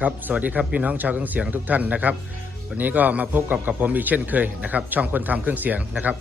ครับสวัสดีครับพี่น้องชาวเครื่องเสียงทุกท่านนะครับ วันนี้ก็มาพบกับกับผมอีกเช่นเคยนะครับ ช่องคนทำเครื่องเสียงนะครับ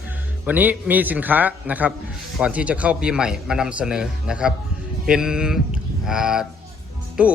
วันนี้มีสินค้านะครับ ก่อนที่จะเข้าปีใหม่มานำเสนอนะครับ เป็นตู้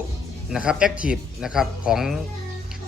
นะครับแอคทีฟนะครับของ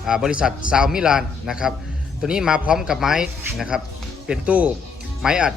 อบริษัทซาวมิลานนะครับ ตัวนี้มาพร้อมกับไม้นะครับ เป็นตู้ไม้อัด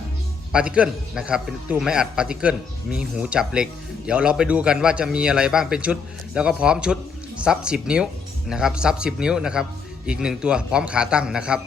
ปาร์ติเกิลนะครับเป็นตู้ไม้อัดปาร์ติเกิลมีหูจับเหล็ก เดี๋ยวเราไปดูกันว่าจะมีอะไรบ้างเป็นชุด แล้วก็พร้อมชุด ซับ 10 นิ้วนะครับซับ 10 นิ้วนะครับ อีกหนึ่งตัวพร้อมขาตั้งนะครับ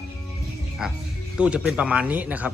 อะตู้จะเป็นประมาณนี้นะครับ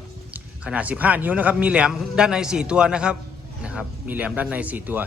ขนาด 15 นิ้วนะครับ มีแหลมด้านใน 4 ตัวนะครับนะครับ มีแหลมด้านใน 4 ตัว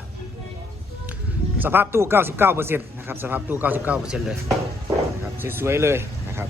สภาพตู้ 99%นะครับสภาพตู้ 99%เลยนะครับสวยๆเลยนะครับ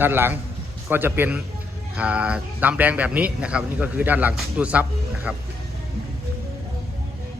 ด้านหลังก็จะเป็นอ่าดำแดงแบบนี้นะครับนี่ก็คือด้านหลังตู้ซับนะครับ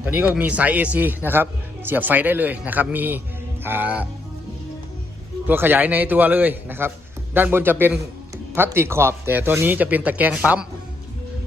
ตอนนี้ก็มีสาย AC นะครับ เสียบไฟได้เลยนะครับ มีตัวขยายในตัวเลยนะครับ ด้านบนจะเป็นพลาสติกขอบ แต่ตัวนี้จะเป็นตะแกรงปั๊ม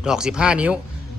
ดอก 15 นิ้ว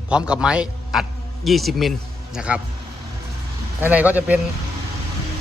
พร้อมกับไม้อัด 20 มิลนะครับข้างในก็จะเป็น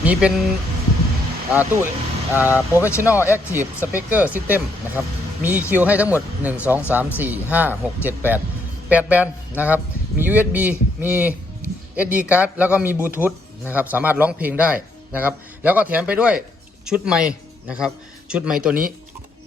มีเป็นตู้ professional active speaker system นะครับ มี EQ ให้ทั้งหมด 1 2 3 4 5 6 7 8 8 แบนนะครับ มี USB มี SD card แล้วก็มีบลูทูธ นะครับสามารถร้องเพลงได้นะครับ แล้วก็แถมไปด้วยชุดไม้นะครับ ชุดไม้ตัวนี้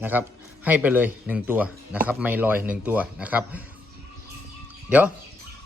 นะครับ ให้ไปเลย 1 ตัวนะครับ ไม้ลอย 1 ตัวนะครับ เดี๋ยว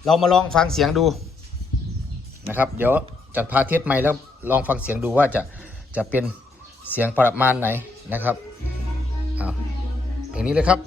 เรามาลองฟังเสียงดูนะครับ เดี๋ยวจัดพาเทสไม้แล้วลองฟังเสียงดูว่าจะจะเป็นเสียงประมาณไหนนะครับอ้าวเพลงนี้เลยครับ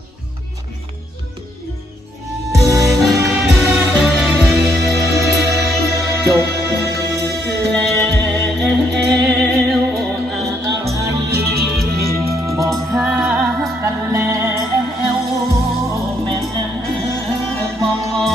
จบ ม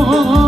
ไ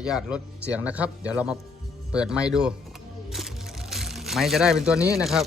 อนุญาตลดเสียงนะครับ เดี๋ยวเรามาเปิดไมค์ดู ไมค์จะได้เป็นตัวนี้นะครับ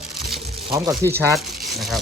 พร้อมกับที่ชาร์จนะครับ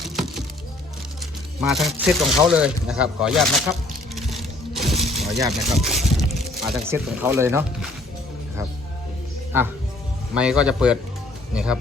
มาทั้งเซตของเขาเลยนะครับ ขออนุญาตนะครับ ขออนุญาตนะครับ มาทั้งเซตของเขาเลยเนาะนะครับอะไมค์ก็จะเปิดนี่ครับ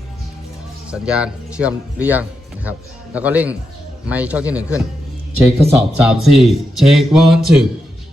สัญญาณเชื่อมหรือยังนะครับ แล้วก็เร่งไมค์ช่องที่หนึ่งขึ้น เช็คทดสอบสามสี่เช็ควันถึ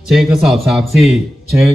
เช็คทดสอบสามสี่เช็ค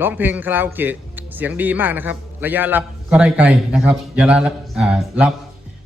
ร้องเพลงคาราโอเกะเสียงดีมากนะครับ ระยะรับก็ได้ไกลนะครับยาลาอ่ารับ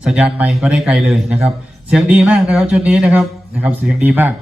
สัญญาณไมค์ก็ได้ไกลเลยนะครับ เสียงดีมากนะครับชุดนี้นะครับนะครับ เสียงดีมาก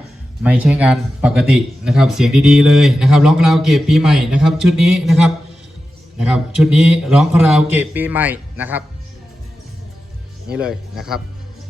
ไม่ใช้งานปกตินะครับ เสียงดีๆเลยนะครับร้องคาราโอเกะปีใหม่นะครับ ชุดนี้นะครับนะครับ ชุดนี้ร้องคาราโอเกะปีใหม่นะครับ นี่เลยนะครับ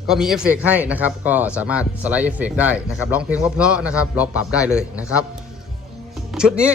ก็มีเอฟเฟกต์ให้นะครับ ก็สามารถสไลด์เอฟเฟกต์ได้นะครับร้องเพลงเพราะๆนะครับเราปรับได้เลยนะครับ ชุดนี้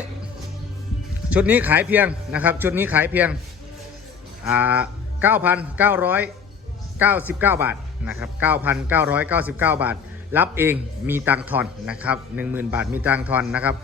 ชุดนี้ขายเพียงนะครับ ชุดนี้ขายเพียงอ่า9,999 บาทนะครับ 9,999 บาท รับเองมีตังค์ทอนนะครับ 10,000 บาทมีตังค์ทอนนะครับ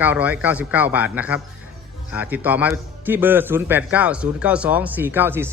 9,999 บาทนะครับติดต่อมาที่เบอร์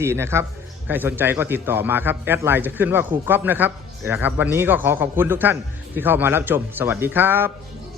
0890924944 นะครับ ใครสนใจก็ติดต่อมาครับ แอดไลน์จะขึ้นว่าครูก๊อฟนะครับนะครับ วันนี้ก็ขอขอบคุณทุกท่านที่เข้ามารับชม สวัสดีครับ